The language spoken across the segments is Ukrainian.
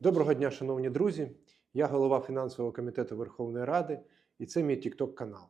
Доброго дня, шановні друзі. Я голова фінансового комітету Верховної Ради, і це мій TikTok канал.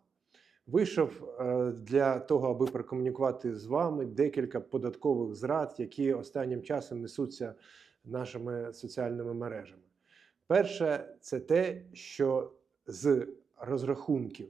Вийшов е, для того, аби прокомунікувати з вами декілька податкових зрад, які останнім часом несуться нашими соціальними мережами. Перше, це те, що з розрахунків,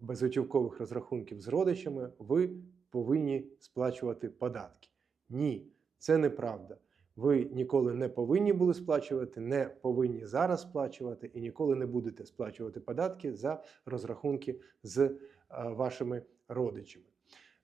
безготівкових розрахунків з родичами, ви повинні сплачувати податки. Ні, це неправда. Ви ніколи не повинні були сплачувати, не повинні зараз сплачувати і ніколи не будете сплачувати податки за розрахунки з е, вашими родичами.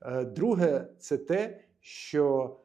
Е, Друге, це те, що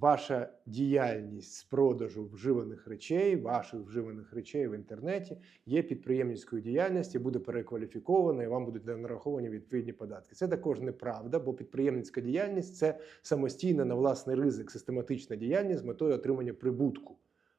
ваша діяльність з продажу вживаних речей, ваших вживаних речей в інтернеті є підприємницькою діяльністю, буде перекваліфікована і вам будуть нараховані відповідні податки. Це також неправда, бо підприємницька діяльність це самостійна на власний ризик, систематична діяльність з метою отримання прибутку.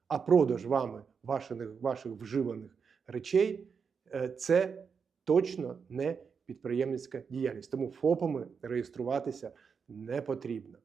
А продаж вами ваших, ваших вживаних речей е, це точно не підприємницька діяльність. Тому ФОПами реєструватися не потрібно.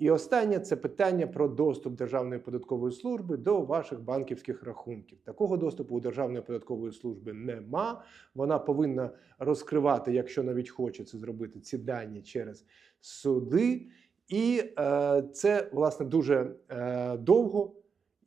І останнє це питання про доступ Державної податкової служби до ваших банківських рахунків. Такого доступу у Державної податкової служби нема. Вона повинна розкривати, якщо навіть хоче це зробити, ці дані через суди. І е, це власне дуже е, довго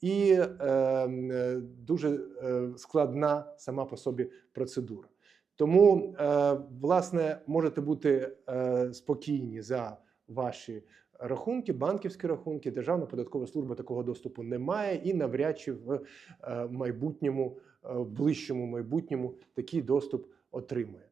і е, е, дуже е, складна сама по собі процедура. Тому, е, власне, можете бути е, спокійні за ваші рахунки, банківські рахунки. Державна податкова служба такого доступу не має і навряд чи в е, майбутньому, е, в ближчому майбутньому такий доступ отримує.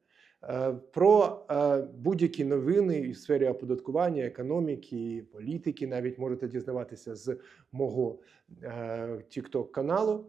Е, Про будь-які новини в сфері оподаткування, економіки, політики навіть можете дізнаватися з мого TikTok каналу,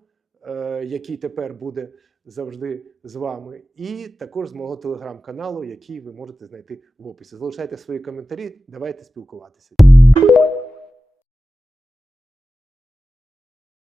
який тепер буде завжди з вами, і також з мого телеграм-каналу, який ви можете знайти в описі. Залишайте свої коментарі, давайте спілкуватися. you